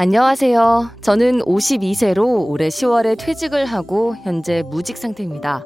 안녕하세요. 저는 52세로 올해 10월에 퇴직을 하고 현재 무직 상태입니다.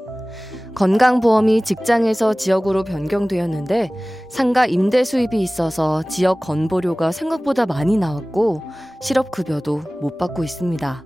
건강보험이 직장에서 지역으로 변경되었는데 상가 임대 수입이 있어서 지역 건보료가 생각보다 많이 나왔고 실업급여도 못 받고 있습니다.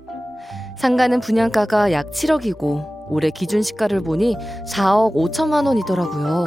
상가는 분양가가 약 7억이고 올해 기준 시가를 보니 4억 5천만 원이더라고요.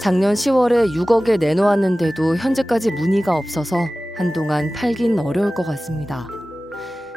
작년 10월에 6억에 내놓았는데도 현재까지 문의가 없어서 한동안 팔긴 어려울 것 같습니다.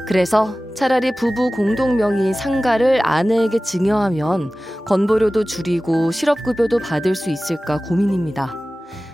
그래서 차라리 부부 공동 명의 상가를 아내에게 증여하면 건보료도 줄이고 실업급여도 받을 수 있을까 고민입니다.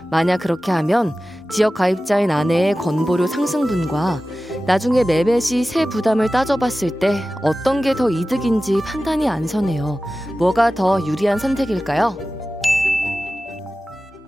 만약 그렇게 하면 지역 가입자인 아내의 건보료 상승분과 나중에 매매 시 세 부담을 따져봤을 때 어떤 게 더 이득인지 판단이 안 서네요. 뭐가 더 유리한 선택일까요?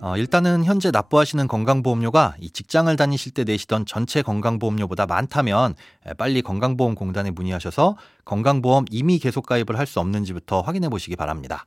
어, 일단은 현재 납부하시는 건강보험료가 이 직장을 다니실 때 내시던 전체 건강보험료보다 많다면 빨리 건강보험공단에 문의하셔서 건강보험 임의 계속 가입을 할 수 없는지부터 확인해 보시기 바랍니다.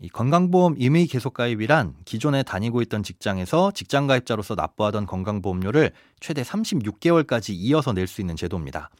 이 건강보험 임의 계속 가입이란 기존에 다니고 있던 직장에서 직장 가입자로서 납부하던 건강보험료를 최대 36개월까지 이어서 낼 수 있는 제도입니다.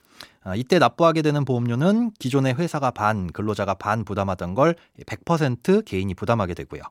아, 이때 납부하게 되는 보험료는 기존의 회사가 반, 근로자가 반 부담하던 걸 100% 개인이 부담하게 되고요.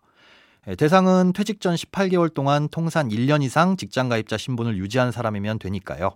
예, 대상은 퇴직 전 18개월 동안 통산 1년 이상 직장 가입자 신분을 유지한 사람이면 되니까요.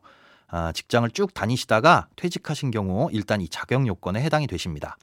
아, 직장을 쭉 다니시다가 퇴직하신 경우 일단 이 자격 요건에 해당이 되십니다.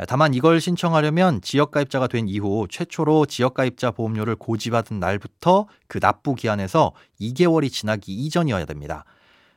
예, 다만 이걸 신청하려면 지역가입자가 된 이후 최초로 지역가입자 보험료를 고지받은 날부터 그 납부 기한에서 2개월이 지나기 이전이어야 됩니다.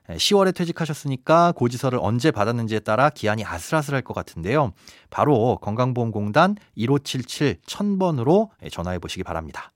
10월에 퇴직하셨으니까 고지서를 언제 받았는지에 따라 기한이 아슬아슬할 것 같은데요. 바로 건강보험공단 1577 1000번으로 전화해 보시기 바랍니다.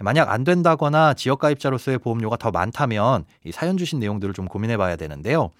만약 안 된다거나 지역가입자로서의 보험료가 더 많다면 이 사연 주신 내용들을 좀 고민해 봐야 되는데요.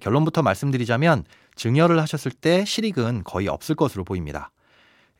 결론부터 말씀드리자면 증여를 하셨을 때 실익은 거의 없을 것으로 보입니다.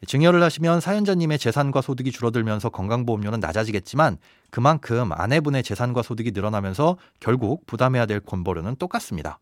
증여를 하시면 사연자님의 재산과 소득이 줄어들면서 건강보험료는 낮아지겠지만 그만큼 아내분의 재산과 소득이 늘어나면서 결국 부담해야 될 건보료는 똑같습니다.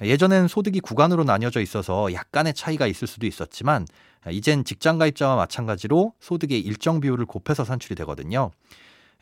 예전엔 소득이 구간으로 나뉘어져 있어서 약간의 차이가 있을 수도 있었지만 이젠 직장 가입자와 마찬가지로 소득의 일정 비율을 곱해서 산출이 되거든요.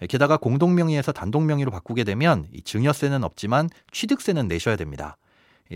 게다가 공동명의에서 단독명의로 바꾸게 되면 증여세는 없지만 취득세는 내셔야 됩니다.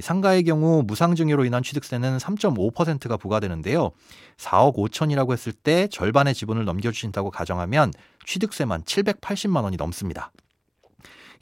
상가의 경우 무상증여로 인한 취득세는 3.5%가 부과되는데요. 4억 5천이라고 했을 때 절반의 지분을 넘겨주신다고 가정하면 취득세만 780만 원이 넘습니다.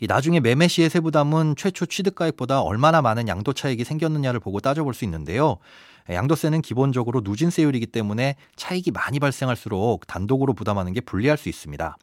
이 나중에 매매 시의 세부담은 최초 취득가액보다 얼마나 많은 양도 차익이 생겼느냐를 보고 따져볼 수 있는데요. 양도세는 기본적으로 누진세율이기 때문에 차익이 많이 발생할수록 단독으로 부담하는 게 불리할 수 있습니다.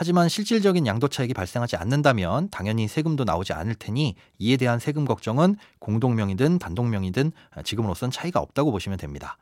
하지만 실질적인 양도 차익이 발생하지 않는다면 당연히 세금도 나오지 않을 테니 이에 대한 세금 걱정은 공동명이든 단독명이든 지금으로선 차이가 없다고 보시면 됩니다.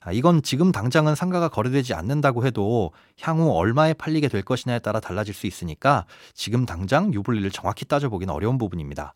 아, 이건 지금 당장은 상가가 거래되지 않는다고 해도 향후 얼마에 팔리게 될 것이냐에 따라 달라질 수 있으니까 지금 당장 유불리를 정확히 따져보기는 어려운 부분입니다.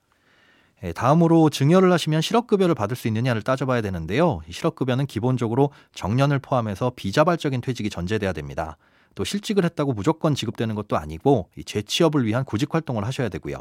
예, 다음으로 증여를 하시면 실업급여를 받을 수 있느냐를 따져봐야 되는데요. 실업급여는 기본적으로 정년을 포함해서 비자발적인 퇴직이 전제돼야 됩니다. 또 실직을 했다고 무조건 지급되는 것도 아니고 재취업을 위한 구직 활동을 하셔야 되고요.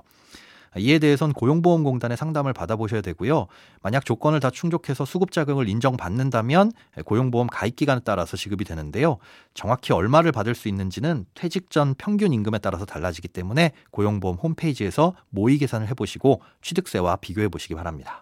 이에 대해선 고용보험공단의 상담을 받아보셔야 되고요. 만약 조건을 다 충족해서 수급 자격을 인정받는다면 고용보험 가입 기간에 따라서 지급이 되는데요. 정확히 얼마를 받을 수 있는지는 퇴직 전 평균 임금에 따라서 달라지기 때문에 고용보험 홈페이지에서 모의 계산을 해보시고 취득세와 비교해 보시기 바랍니다.